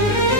Bye.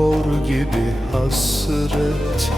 kor gibi hasret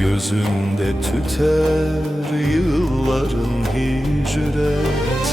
Gözümde tüter yılların hicret.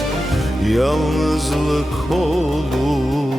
Yalnızlık olur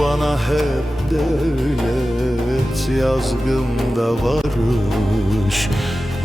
bana hep devlet Yazgımda varmış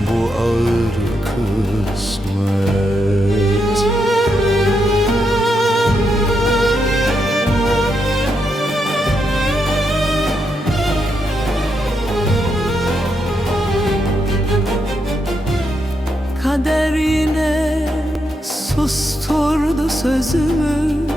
bu ağır Kader yine susturdu sözümü.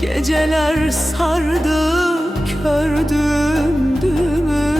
Geceler sardı kördüm düğümü.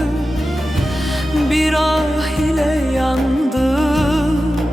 Bir ah ile yandı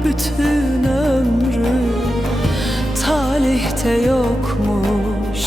bütün ömrüm Talihte yokmuş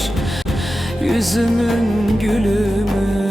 yüzümün gülümü.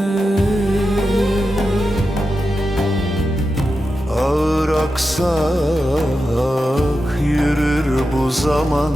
Ağır yürür bu zaman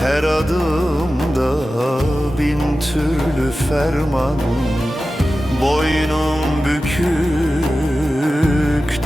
Her adımda bin türlü ferman. Boynum bükük,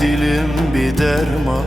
dilim bir derman.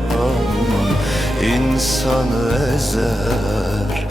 İnsanı ezer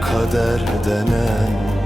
kader denen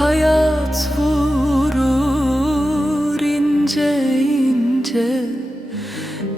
Hayat vurur ince ince.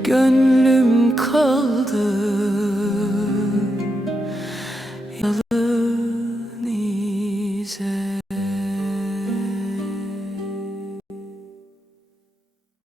Gönlüm kaldı